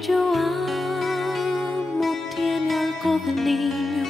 yo amo tiene algo de niño,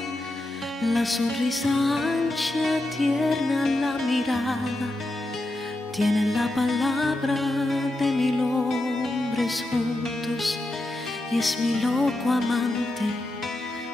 la sonrisa ancha, tierna, la mirada, tiene la palabra de mil hombres juntos. Y es mi loco amante,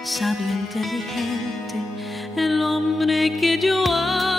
sabio inteligente, el hombre que yo amo.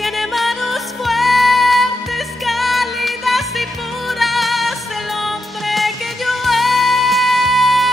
Tiene manos fuertes, cálidas y puras, el hombre que yo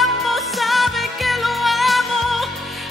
amo sabe que lo amo,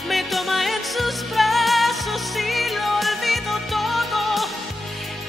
me toma en sus brazos y lo olvido todo,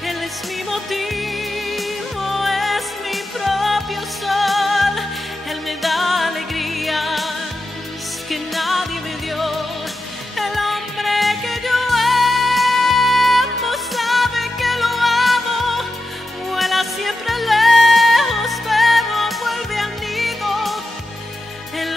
él es mi motivo,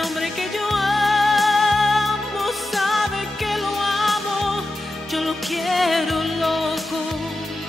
hombre que yo amo sabe que lo amo, yo lo quiero loco,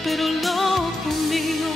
pero loco mío.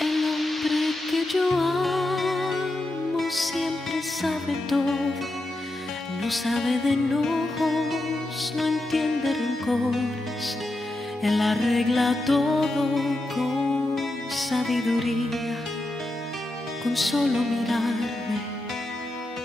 El hombre que yo amo siempre sabe todo, no sabe de enojos, no entiende rencores, él arregla todo con sabiduría, con solo mirarme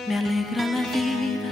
me alegra la vida.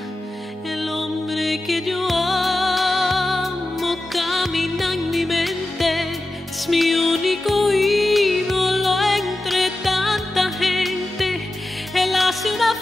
El hombre que yo amo camina en mi mente, es mi único ídolo entre tanta gente. Él hace una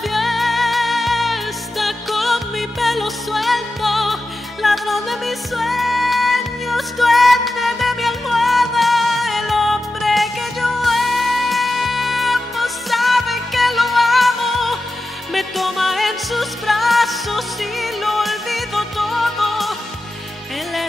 fiesta con mi pelo suelto, ladrón de mis sueños,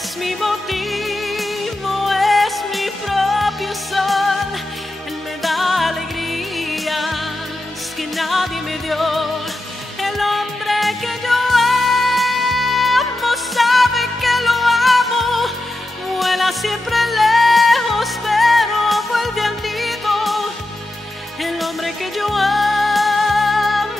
brazos y lo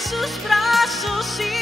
nossos braços se